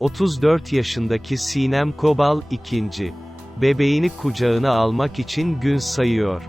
34 yaşındaki Sinem Kobal, ikinci bebeğini kucağına almak için gün sayıyor.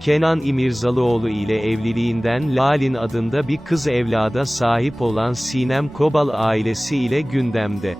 Kenan İmirzalıoğlu ile evliliğinden Lalin adında bir kız evlada sahip olan Sinem Kobal ailesi ile gündemde.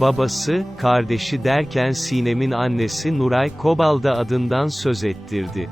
Babası, kardeşi derken Sinem'in annesi Nuray Kobal da adından söz ettirdi.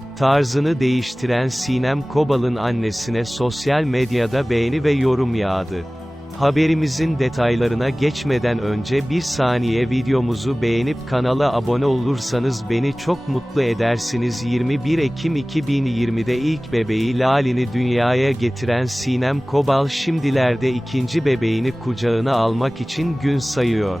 Tarzını değiştiren Sinem Kobal'ın annesine sosyal medyada beğeni ve yorum yağdı. Haberimizin detaylarına geçmeden önce bir saniye videomuzu beğenip kanala abone olursanız beni çok mutlu edersiniz. 21 Ekim 2020'de ilk bebeği Lalin'i dünyaya getiren Sinem Kobal şimdilerde ikinci bebeğini kucağına almak için gün sayıyor.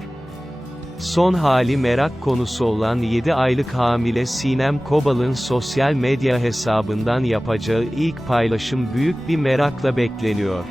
Son hali merak konusu olan 7 aylık hamile Sinem Kobal'ın sosyal medya hesabından yapacağı ilk paylaşım büyük bir merakla bekleniyor.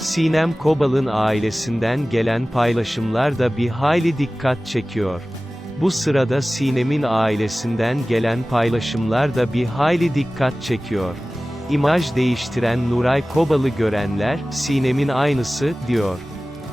Sinem Kobal'ın ailesinden gelen paylaşımlar da bir hayli dikkat çekiyor. Bu sırada Sinem'in ailesinden gelen paylaşımlar da bir hayli dikkat çekiyor. İmaj değiştiren Nuray Kobal'ı görenler, Sinem'in aynısı, diyor.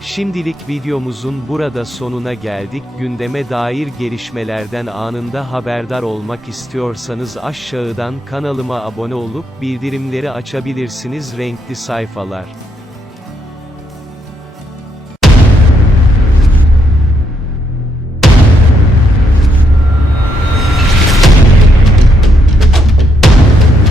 Şimdilik videomuzun burada sonuna geldik. Gündeme dair gelişmelerden anında haberdar olmak istiyorsanız aşağıdan kanalıma abone olup bildirimleri açabilirsiniz renkli sayfalar.